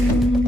Mm-hmm.